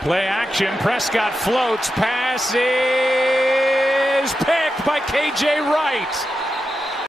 Play action. Prescott floats. Pass is picked by KJ Wright.